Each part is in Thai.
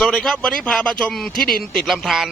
สวัสดีครับ วันนี้พามาชมที่ดินติดลำธาร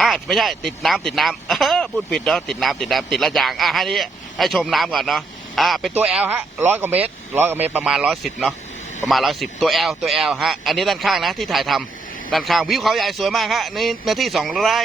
อ่าไม่ใช่ ติดน้ำติดน้ำพูดผิดเนาะติดน้ำติดน้ำติดละยางอะให้นี้ให้ชมน้ำก่อนเนาะอ่าเป็นตัว L ฮะร้อยกว่าเมตรร้อยกว่าเมตรประมาณร้อยสิบเนาะประมาณร้อยสิบตัว L ตัว L ฮะอันนี้ด้านข้างนะที่ถ่ายทำด้านข้างวิวเขาใหญ่สวยมากฮะนี่เนื้อที่สองไร่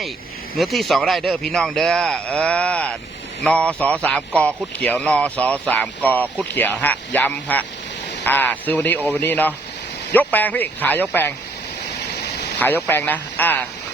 เนื้อที่สองไร่เด้อพี่น้องเด้อเออนอสอสามกอคุดเขียวนอสอสามกอคุดเขียวฮะย้ำฮะอ่าซื้อวันนี้โอนวันนี้เนาะยกแปลงพี่ขายยกแปลง ขายยกแปลงนะ อ่า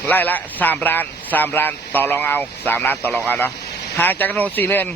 ไล่ละสามล้านสามล้านต่อรองเอาสามล้านต่อรองเอาเนาะห่างจากถนนสี่เลน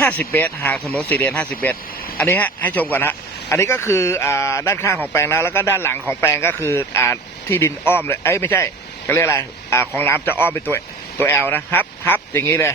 ห้าสิบเมตรห่างถนนสี่เลนห้าสิบเมตร อันนี้ฮะให้ชมก่อนฮะอันนี้ก็คืออ่าด้านข้างของแปลงนะแล้วก็ด้านหลังของแปลงก็คืออ่าที่ดินอ้อมเลยเอ้ยไม่ใช่ก็เรียกอะไรอ่าของน้ำจะอ้อมเป็นตัวตัวแอลนะครับครับอย่างนี้เลย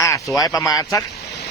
อ่าสวยประมาณสัก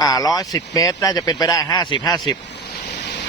อ่าร้อยสิบเมตร น่าจะเป็นไปได้ห้าสิบห้าสิบ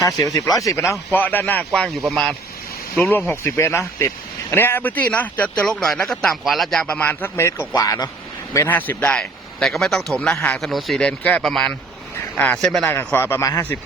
ห้าสิบสิบร้อยสิบเนาะเพราะด้านหน้ากว้างอยู่ประมาณรวมๆหกสิบเมตรนะติด อันนี้พื้นที่เนาะจะจะลกหน่อยแล้วก็ต่ำกว่าลาดยางประมาณสักเมตรกว่าๆเนาะเมตรห้าสิบได้ แต่ก็ไม่ต้องถมนะห่างถนนสี่เลนแค่ประมาณอ่าเส้นแม่นากันคอประมาณห้าสิบ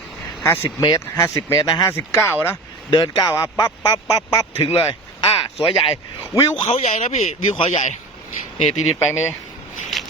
ห้าสิบเมตรห้าสิบเมตรนะห้าสิบเก้านะเดินเก้าอะปั๊บปั๊บปั๊บปั๊บถึงเลย อ่าสวยใหญ่ วิวเขาใหญ่นะพี่วิวเขาใหญ่นี่ที่ดินแปลงนี้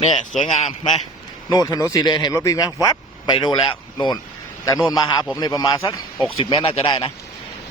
เนี่ยสวยงามไหมนู่นถนนสี่เลนเห็นรถวิ่งไหมวับไปดูแล้วนู่นแต่นู่นมาหาผมในประมาณสักหกสิบเมตรน่าจะได้นะ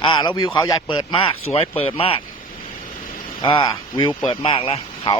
อ่า แล้ววิวเขาใหญ่เปิดมาก สวยเปิดมาก อ่าวิวเปิดมากนะเขา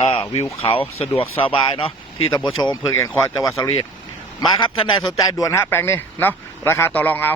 อ่าวิวเขาสะดวกสบายเนาะที่ตำบลโชมอำเภอแก่งคอยจังหวัดสุรินทร์มาครับท่านใดสนใจด่วนฮะแปลงนี้เนาะราคาต่อรองเอา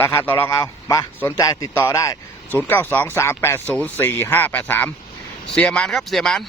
ราคาต่อรองเอามาสนใจติดต่อได้ 0 9 2 3 8 0 4 5 8 3 เสียมันครับเสียมัน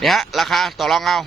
เนี่ยฮะราคาต่อรองเอา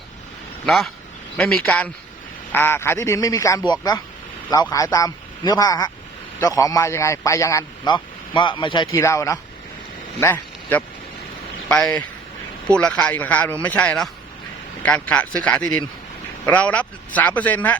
เนาะไม่มีการอ่าขายที่ดินไม่มีการบวกเนาะเราขายตามเนื้อผ้าฮะเจ้าของมายังไงไปอยังงั้นเนาะไม่ไม่ใช่ที่เราเนาะนะ ไปพูดราคาอีกราคาหนึ่งไม่ใช่เนาะการขาซื้อขายที่ดิน เรารับสามเปอร์เซ็นต์ฮะ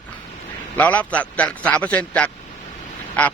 เรารับจากสามเปอร์เซ็นต์จาก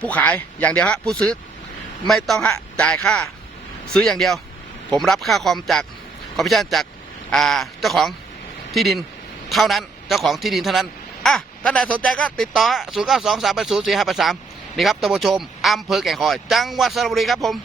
ผู้ขายอย่างเดียวฮะผู้ซื้อไม่ต้องฮะจ่ายค่าซื้ออย่างเดียว ผมรับค่าคอมจากคอมมิชชั่นจากาเจ้าของที่ดินเท่านั้นเจ้าของที่ดินเท่านั้นอะท่านใดสนใจก็ติดต่อศูนย์เก้าสองสามแปดศูนย์สี่ห้าแปดสามนี่ครับตำบชมอำเภอแก่งคอย จังหวัดสระบุรีครับผม